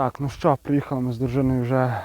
Так, ну що, приїхали ми з дружиною вже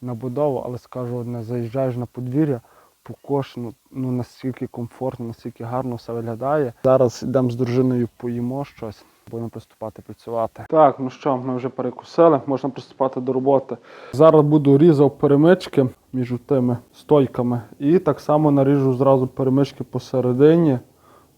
на будову, але скажу одне, заїжджаєш на подвір'я, покошено, ну настільки комфортно, настільки гарно все виглядає. Зараз йдемо з дружиною, поїмо щось, будемо приступати працювати. Так, ну що, ми вже перекусили, можна приступати до роботи. Зараз буду різав перемички між тими стойками. І так само наріжу зразу перемички посередині.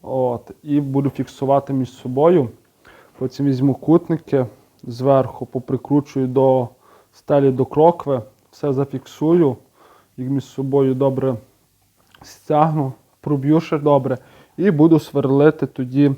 От, і буду фіксувати між собою. Потім візьму кутники зверху, поприкручую до стелі до крокви, все зафіксую, їх між собою добре стягну, проб'ю ще добре, і буду сверлити тоді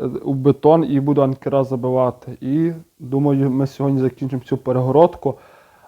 е, у бетон і буду анкера забивати. І думаю, ми сьогодні закінчимо цю перегородку.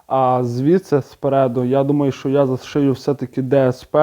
А звідси спереду, я думаю, що я зашию все-таки ДСП,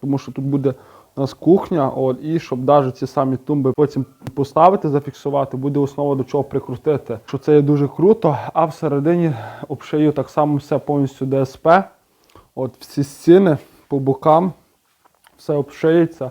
тому що тут буде у нас кухня, от, і щоб навіть ці самі тумби потім поставити, зафіксувати, буде основа до чого прикрутити. Що це є дуже круто. А всередині обшию так само все повністю ДСП. От всі стіни по бокам, все обшиється.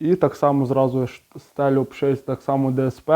І так само зразу стелю обшиється, так само ДСП.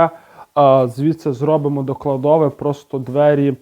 А звідси зробимо докладове, просто двері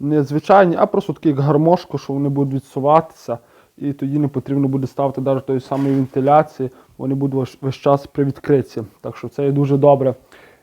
не звичайні, а просто такі як гармошку, що вони будуть відсуватися. І тоді не потрібно буде ставити навіть тої самої вентиляції, вони будуть весь- час при відкритті. Так що це є дуже добре.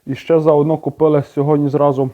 І ще заодно купили сьогодні зразу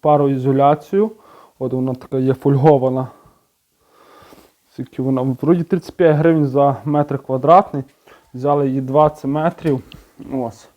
пароізоляцію. От вона така є фольгована. Скільки вона? Вроді 35 гривень за метр квадратний. Взяли її 20 метрів. Ось.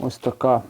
Ось така.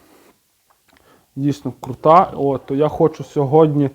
Дійсно крута. От, то я хочу сьогодні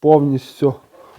повністю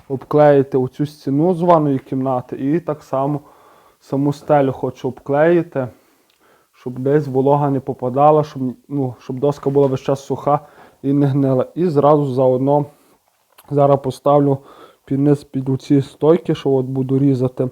обклеїти оцю стіну з ванної кімнати і так само саму стелю хочу обклеїти, щоб десь волога не попадала, щоб, ну, щоб доска була весь час суха і не гнила. І зразу заодно зараз поставлю під під оці стойки, що от буду різати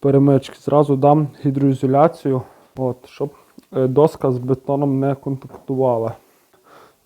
перемички. Зразу дам гідроізоляцію, от, щоб е, доска з бетоном не контактувала.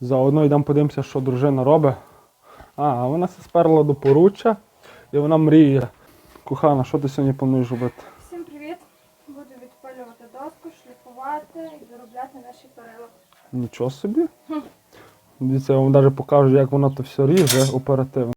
Заодно йдемо подивимося, що дружина робить. А, вона се сперла до поруччя і вона мріє. Кохана, що ти сьогодні плануєш робити? Всім привіт! Буду відпалювати доску, шліфувати і доробляти наші перила. Нічого собі. Дивіться, я вам навіть покажу, як вона то все ріже оперативно.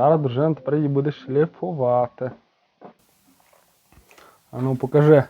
Зараз дружина тепер її буде шліфувати. А ну покажи.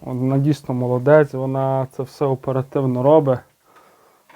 Вона дійсно молодець, вона це все оперативно робить.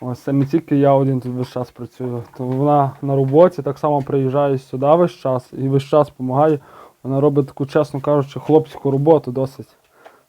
Ось це не тільки я один тут весь час працюю. То вона на роботі так само приїжджає сюди весь час і весь час допомагає. Вона робить таку, чесно кажучи, хлопську роботу досить.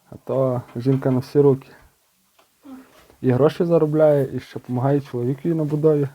А то жінка на всі руки. І гроші заробляє, і ще допомагає чоловікові на будові.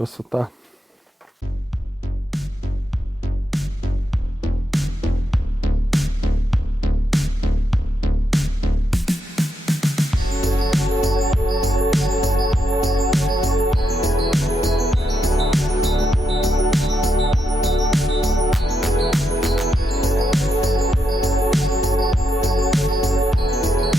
Красота.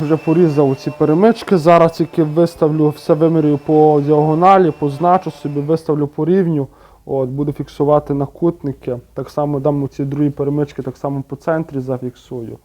Вже порізав ці перемички, зараз тільки виставлю, все вимірюю по діагоналі, позначу собі, виставлю по рівню. От, буду фіксувати накутники. Так само дам ці другі перемички, так само по центрі зафіксую.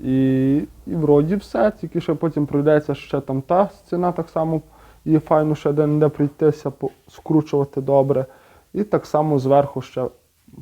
І, і вроді все, тільки ще потім пройдеться ще там та стіна, так само її файно ще де-не пройтися, по- скручувати добре. І так само зверху ще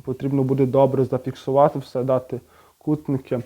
потрібно буде добре зафіксувати все, дати кутники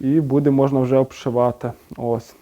і буде можна вже обшивати. Ось.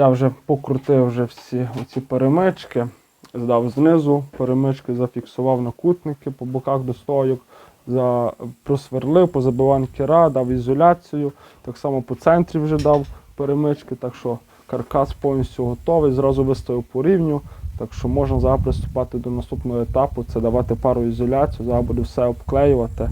Я вже покрутив вже всі оці перемички, здав знизу, перемички зафіксував накутники по боках до стойок, за, просверлив, позабивав кіра, дав ізоляцію. Так само по центрі вже дав перемички, так що каркас повністю готовий, зразу виставив по рівню. Так що можна зараз приступати до наступного етапу, це давати пару ізоляцію, зараз буде все обклеювати.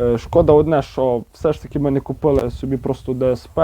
Е, Шкода одне, що все ж таки ми не купили собі просто ДСП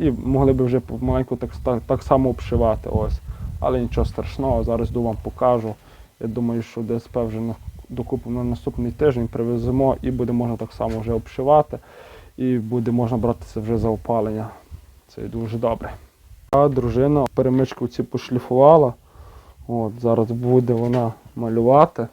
і могли б вже помаленьку так, так, так само обшивати. Ось. Але нічого страшного, зараз йду вам покажу. Я думаю, що ДСП вже на- докупимо на наступний тиждень, привеземо і буде можна так само вже обшивати. І буде можна братися вже за опалення. Це дуже добре. А дружина перемичку ці пошліфувала. От, зараз буде вона малювати.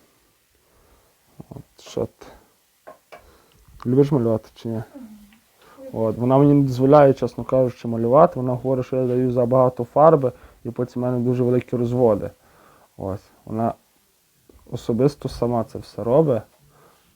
От, що ти? Любиш малювати чи ні? От, вона мені не дозволяє, чесно кажучи, малювати. Вона говорить, що я даю забагато фарби і потім в мене дуже великі розводи. Ось. Вона особисто сама це все робить.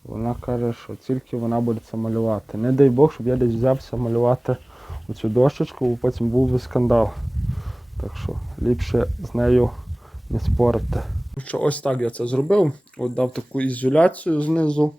Вона каже, що тільки вона буде це малювати. Не дай Бог, щоб я десь взявся малювати оцю дощечку, бо потім був би скандал. Так що ліпше з нею не спорити. Що ось так я це зробив. От дав таку ізоляцію знизу.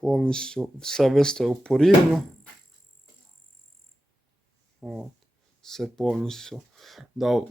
Повністю все виставив по рівню. От. Все повністю. Дав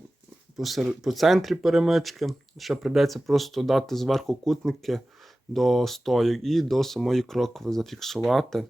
по, по центрі перемички. Ще прийдеться просто дати зверху кутники до стоїк і до самої крокви зафіксувати.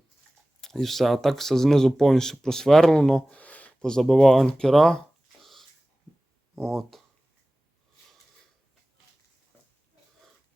І все. А так все знизу повністю просверлено. Позабивав анкера. От.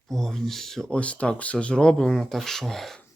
Повністю ось так все зроблено, так що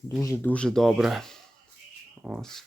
дуже-дуже добре. Ось.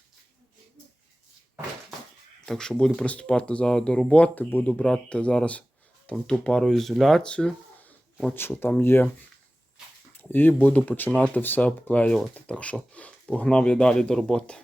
Так що буду приступати зараз до роботи, буду брати зараз там ту пару ізоляцію, от що там є. І буду починати все обклеювати. Так що погнав я далі до роботи.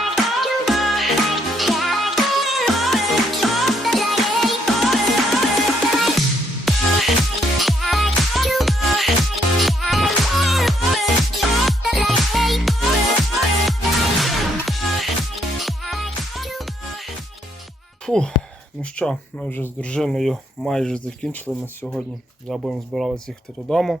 Що, ми вже з дружиною майже закінчили на сьогодні. Зараз будемо збиратися їхати додому.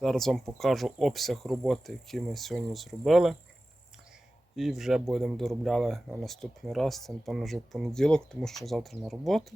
Зараз вам покажу обсяг роботи, який ми сьогодні зробили. І вже будемо доробляли на наступний раз. Це, напевно, вже в понеділок, тому що завтра на роботу.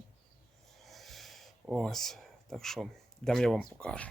Ось. Так що, йдемо я вам покажу.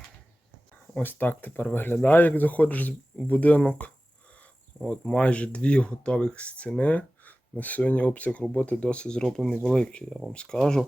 Ось так тепер виглядає, як заходиш в будинок. От, майже дві готових стіни. На сьогодні обсяг роботи досить зроблений великий, я вам скажу.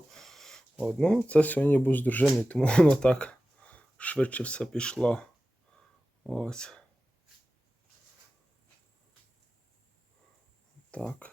От, ну, це сьогодні був з дружиною, тому воно так швидше все пішло. Ось. Так.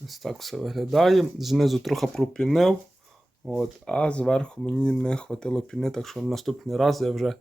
Ось так все виглядає. Знизу трохи пропінив. От, а зверху мені не хватило піни, так що наступний раз я вже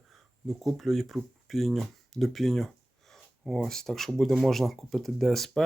докуплю і пропіню, допіню. Ось, так що буде можна купити ДСП.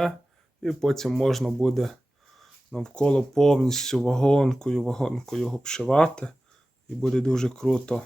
І потім можна буде навколо повністю вагонкою, вагонкою обшивати. І буде дуже круто.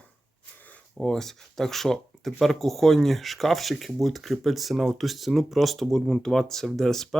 Ось. Так що тепер кухонні шкафчики будуть кріпитися на оту стіну, просто будуть монтуватися в ДСП,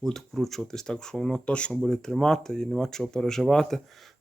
будуть вкручуватись. Так що воно точно буде тримати і нема чого переживати.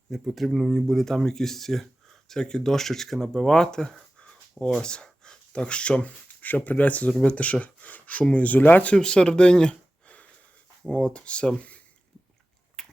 Не потрібно мені буде там якісь ці всякі дощечки набивати. Ось. Так що ще прийдеться зробити ще шумоізоляцію всередині. От, все.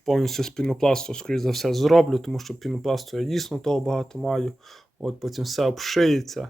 Повністю з пінопласту, скоріш за все, зроблю, тому що пінопласту я дійсно того багато маю. От потім все обшиється.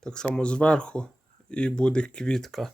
Так само зверху. І буде квітка.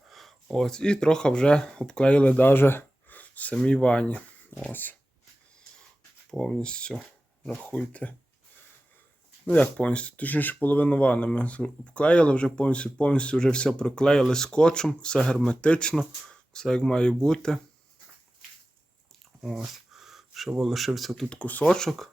Ось. І трохи вже обклеїли навіть в самій ванні. Ось. Повністю рахуйте. Ну як повністю? Точніше половину ванни ми обклеїли вже повністю, повністю вже все приклеїли скотчем, все герметично, все як має бути. Ось. Ще лишився тут кусочок.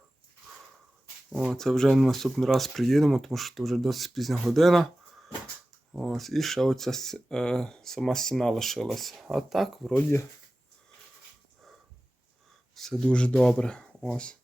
О, це вже наступний раз приїдемо, тому що це вже досить пізня година. Ось, і ще оця е, сама стіна лишилась. А так, вроді, все дуже добре. Ось.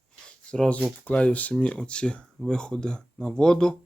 Зразу вклею самі оці виходи на воду.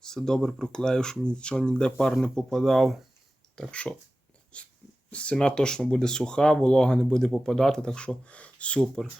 Все добре проклею, щоб нічого ніде пар не попадав. Так що стіна точно буде суха, волога не буде попадати, так що супер.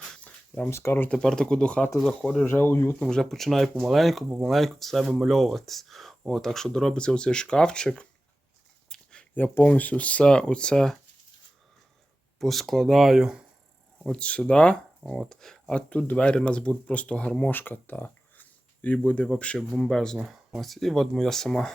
Я вам скажу, тепер таку до хати заходить вже уютно, вже починає помаленьку, помаленьку все вимальовуватись. Так що доробиться оцей шкафчик. Я повністю все оце поскладаю от сюди. От. А тут двері у нас будуть просто гармошка та і буде взагалі бомбезно. Ось. І от моя сама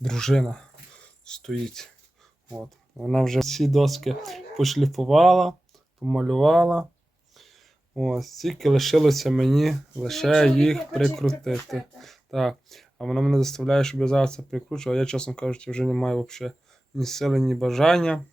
дружина стоїть. От. Вона вже всі доски пошліфувала, помалювала. Ось, тільки лишилося мені лише їх прикрутити. Так. А вона мене заставляє, щоб я зараз це прикручував. Я, чесно кажучи, вже не маю взагалі ні сили, ні бажання.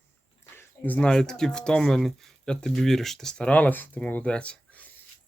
Не знаю, я такий втомлений. Я тобі вірю, що ти старалась, ти молодець.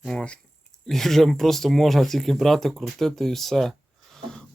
Ось. І вже просто можна тільки брати, крутити і все.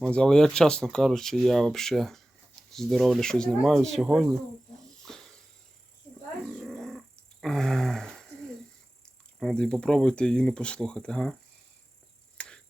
Ось, але я, чесно кажучи, я взагалі здоров'я щось знімаю сьогодні. От і попробуйте її не послухати, га?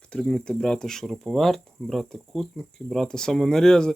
Потрібно йти брати шуруповерт, брати кутники, брати самонарізи,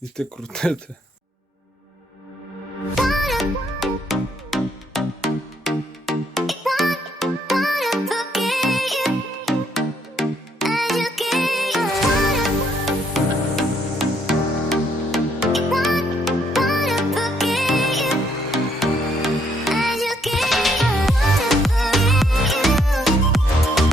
йти крутити.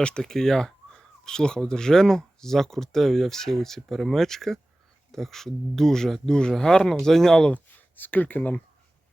Все ж таки я слухав дружину, закрутив я всі оці перемички. Так що дуже-дуже гарно. Зайняло скільки нам,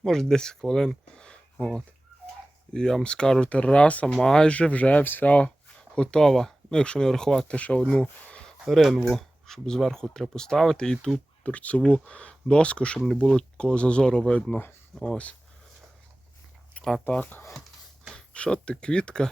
може 10 хвилин. От. І я вам скажу, тераса майже вже вся готова. Ну, якщо не рахувати ще одну ринву, щоб зверху треба поставити, і тут торцеву доску, щоб не було такого зазору видно. Ось. А так. Що ти, квітка?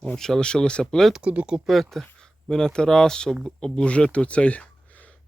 От, ще лишилося плитку докупити, би на терасу, об- обложити оцей,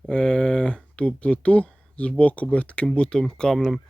е, ту плиту з боку би таким бутовим камнем,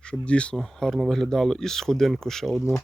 щоб дійсно гарно виглядало. І сходинку ще одну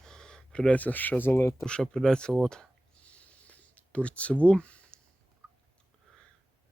прийдеться ще залити. Ще прийдеться от турцеву.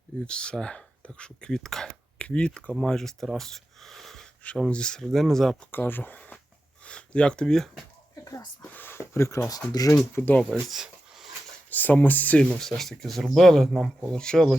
І все. Так що квітка. Квітка майже з терасою. Ще вам зі середини зараз покажу. Як тобі? Прекрасно. Прекрасно, дружині подобається. Самостійно все ж таки зробили, нам вийшло.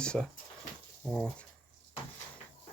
От.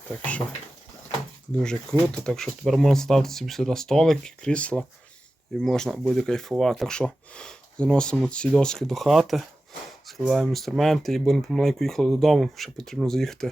Так що дуже круто. Так що тепер можна ставити собі сюди столики, крісла і можна буде кайфувати. Так що заносимо ці доски до хати, складаємо інструменти і будемо помаленьку їхати додому. Ще потрібно заїхати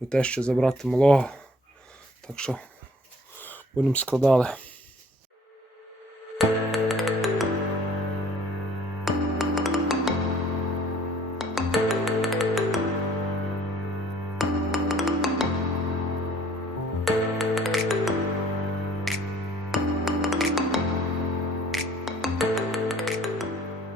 до те, що забрати малого. Так що будемо складали.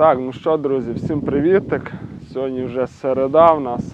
Так, ну що, друзі, всім привітик. Сьогодні вже середа в нас.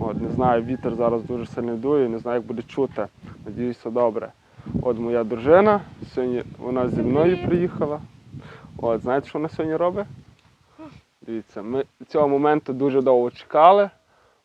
От, не знаю, вітер зараз дуже сильно дує, не знаю, як буде чути. Надіюсь, все добре. От моя дружина. Сьогодні вона зі мною приїхала. От, знаєте, що вона сьогодні робить? Дивіться, ми цього моменту дуже довго чекали.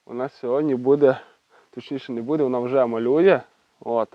Вона сьогодні буде, точніше не буде, вона вже малює. От.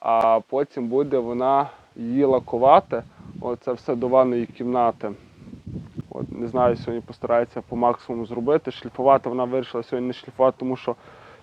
А потім буде вона її лакувати. От це все до ванної кімнати. Не знаю, сьогодні постарається по максимуму зробити. Шліфувати вона вирішила сьогодні не шліфувати, тому що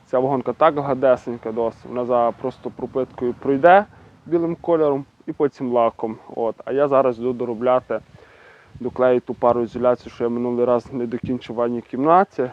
ця вагонка так гадесенька досить. Вона зараз просто пропиткою пройде білим кольором і потім лаком. От. А я зараз йду доробляти, доклею ту пару ізоляцію, що я минулий раз не докінчив в ванній кімнаті.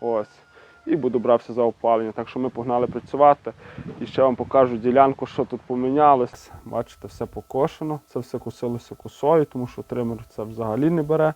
Ось. і буду брався за опалення. Так що ми погнали працювати. І ще вам покажу ділянку, що тут помінялось. Бачите, все покошено. Це все косилося косою, тому що тример це взагалі не бере.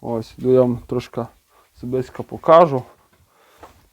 Ось, я трошки зблизька покажу.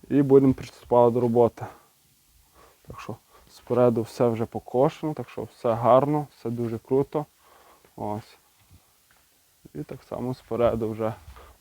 І будемо приступати до роботи. Так що спереду все вже покошено, так що все гарно, все дуже круто. Ось. І так само спереду вже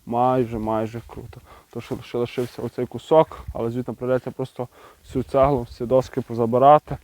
майже майже круто. То що ще лишився оцей кусок, але звідти прийдеться просто всю цеглу, всі доски позабирати.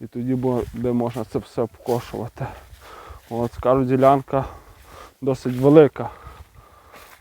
І тоді буде можна це все обкошувати. От, скажу, ділянка досить велика.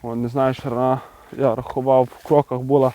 От, не знаю, ширина, я рахував в кроках була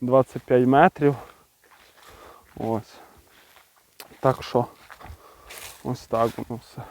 25 метрів. Ось. Так що ось так воно все.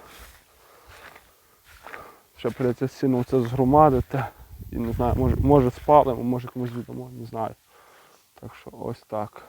Ще прийдеться сіно це згромадити. І не знаю, може, може спалимо, може комусь відомо, не знаю. Так що ось так.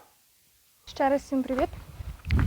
Ще раз всім привіт.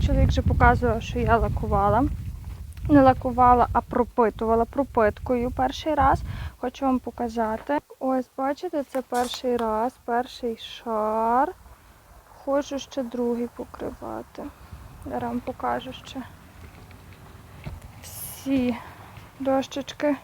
Чоловік вже показував, що я лакувала. Не лакувала, а пропитувала пропиткою перший раз. Хочу вам показати. Ось, бачите, це перший раз, перший шар. Хочу ще другий покривати. Зараз вам покажу ще. Всі дощечки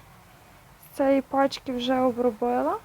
з цієї пачки вже обробила.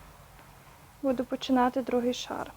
Буду починати другий шар.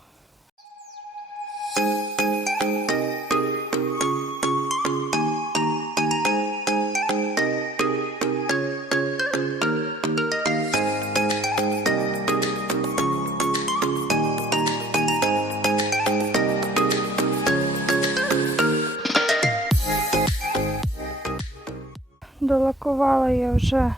Долакувала я вже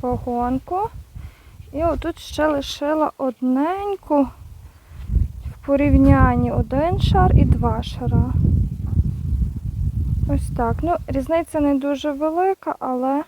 вагонку. І отут ще лишила одненьку в порівнянні один шар і два шара. Ось так. Ну, різниця не дуже велика, але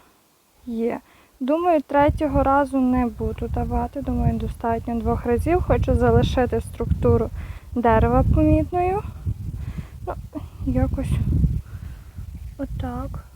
є. Думаю, третього разу не буду давати. Думаю, достатньо двох разів. Хочу залишити структуру дерева помітною. Ну, якось отак.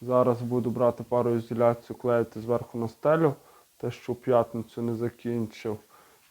Зараз буду брати пароізоляцію, клеїти зверху на стелю, те, що в п'ятницю не закінчив.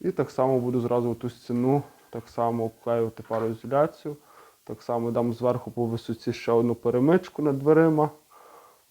І так само буду зразу ту стіну так само обклеювати пароізоляцію. Так само дам зверху по висоті ще одну перемичку над дверима.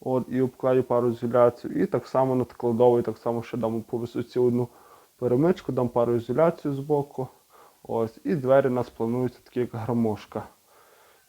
От, і обклею пароізоляцію. І так само над кладовою, так само ще дам по висоті одну перемичку, дам пароізоляцію з боку. Ось, і двері у нас плануються такі, як гармошка.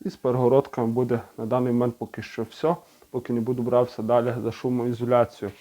І з перегородками буде на даний момент поки що все, поки не буду братися далі за шумоізоляцію.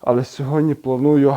Але сьогодні планую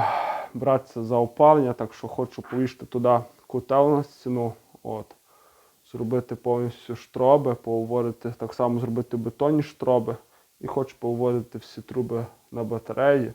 братися за опалення, так що хочу повішати туди котел на стіну. От. Зробити повністю штроби, поводити, так само зробити бетонні штроби. І хочу поводити всі труби на батареї.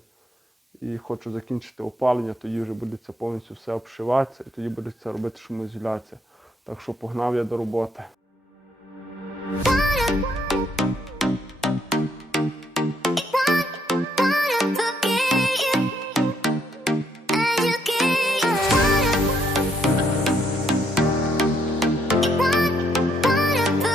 І хочу закінчити опалення, тоді вже буде це повністю все обшиватися, і тоді буде це робити шумоізоляція. Так що погнав я до роботи.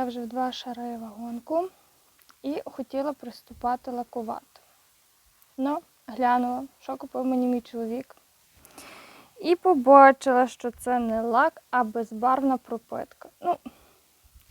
Я вже в два шари вагонку і хотіла приступати лакувати. Ну, глянула, що купив мені мій чоловік. І побачила, що це не лак, а безбарвна пропитка. Ну,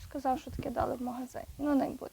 сказав, що таке дали в магазині. Ну, не буде.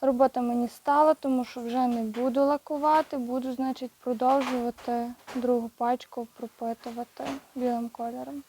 Робота мені стала, тому що вже не буду лакувати, буду, значить, продовжувати другу пачку пропитувати білим кольором.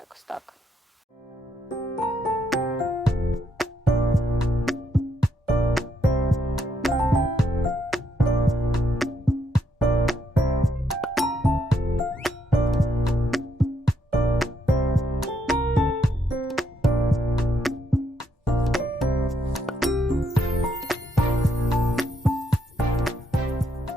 Якось так.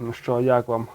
Ну що, як вам?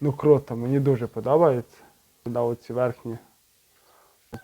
Ну круто, мені дуже подобається. Дав оці верхні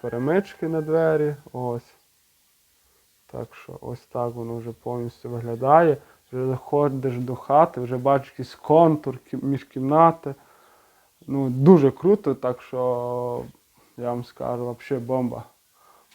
перемички на двері. Ось. Так що ось так воно вже повністю виглядає. Вже заходиш до хати, вже бачиш якийсь контур між кімнати. Ну, дуже круто, так що я вам скажу, взагалі бомба.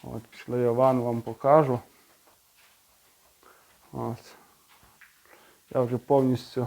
От пішли я ван вам покажу. Ось. Я вже повністю,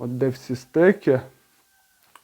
от де всі стики,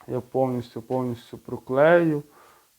я повністю повністю проклею.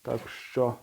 Так що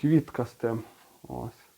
квітка з тим. Ось.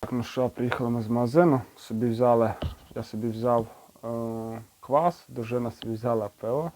Так, ну що, приїхали ми з магазину, собі взяли, я собі взяв е, квас, дружина собі взяла пиво.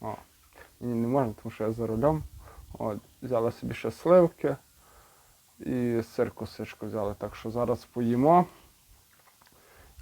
О, мені не можна, тому що я за рулем. От, взяла собі ще сливки і сир косичку взяли. Так що зараз поїмо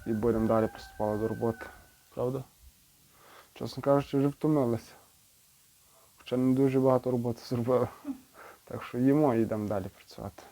і будемо далі приступати до роботи. Правда? Чесно кажучи, вже втомилися. Хоча не дуже багато роботи зробили. Так що їмо і йдемо далі працювати.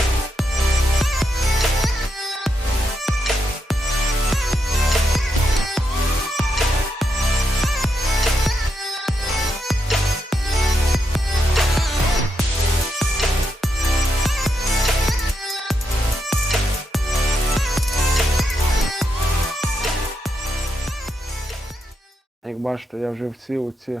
Як бачите, я вже всі оці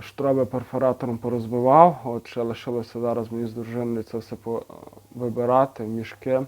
штроби перфоратором порозбивав. От ще лишилося зараз мені з дружиною це все по- вибирати мішки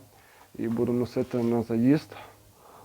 і буду носити на заїзд.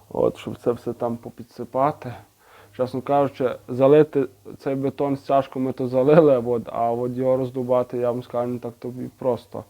От, щоб це все там попідсипати. Чесно кажучи, залити цей бетон з стяжку ми то залили, от, а от його роздубати, я вам скажу, не так тобі просто.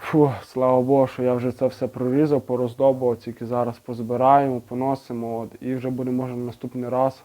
Фу, слава Богу, що я вже це все прорізав, пороздобував, тільки зараз позбираємо, поносимо от, і вже буде може наступний раз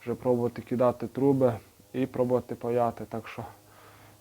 вже пробувати кидати труби і пробувати паяти. Так що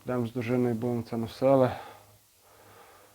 йдемо з дружиною, будемо це носили.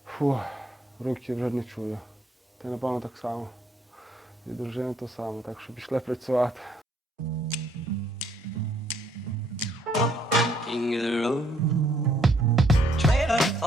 Фу, руки вже не чую. Ти напевно так само. І дружина то саме, так що пішли працювати.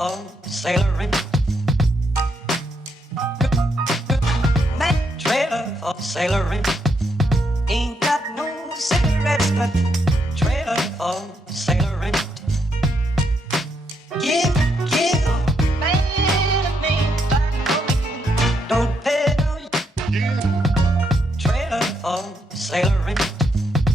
Of sailoring. That trailer for sailoring ain't got no cigarettes, but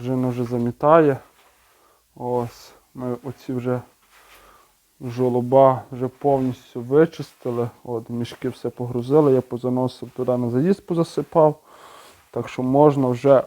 Дружина вже замітає. Ось ми оці вже жолоба вже повністю вичистили. От, мішки все погрузили, я позаносив туди на заїзд, позасипав. Так що можна вже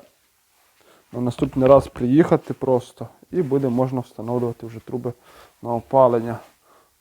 на наступний раз приїхати просто і буде можна встановлювати вже труби на опалення.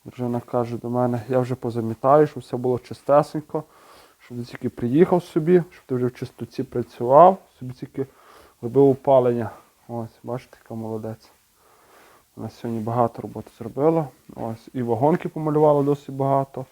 Дружина каже до мене, я вже позамітаю, щоб все було чистесенько, щоб ти тільки приїхав собі, щоб ти вже в чистоті працював, собі тільки робив опалення. Ось, бачите, яка молодець. Вона сьогодні багато роботи зробила. Ось, і вагонки помалювала досить багато.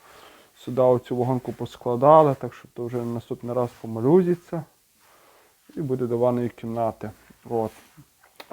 Сюди оцю вагонку поскладали, так що то вже наступний раз помалюється. І буде до ванної кімнати. От.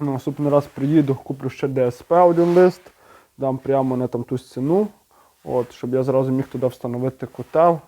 На наступний раз приїду, куплю ще ДСП один лист, дам прямо на там ту стіну, от, щоб я зразу міг туди встановити котел,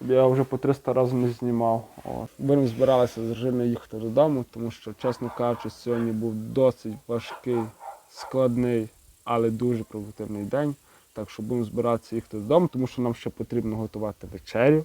щоб я вже по 300 разів не знімав. От. Будемо збиралися з дружиною їхати додому, тому що, чесно кажучи, сьогодні був досить важкий, складний, але дуже продуктивний день. Так що будемо збиратися їхати додому, тому що нам ще потрібно готувати вечерю,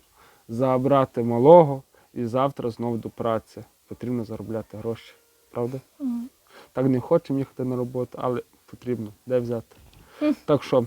забрати малого і завтра знову до праці. Потрібно заробляти гроші. Правда? Мгм. Так не хочемо їхати на роботу, але потрібно де взяти. Так що,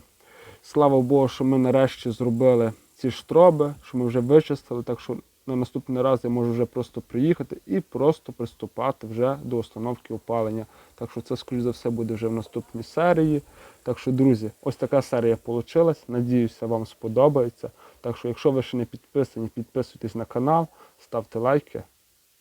слава Богу, що ми нарешті зробили ці штроби, що ми вже вичистили. Так що на наступний раз я можу вже просто приїхати і просто приступати вже до установки опалення. Так що це, скоріш за все, буде вже в наступній серії. Так що, друзі, ось така серія вийшла. Надіюся, вам сподобається. Так що, якщо ви ще не підписані, підписуйтесь на канал, ставте лайки.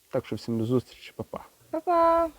Так що всім до зустрічі, па-па. Па-па!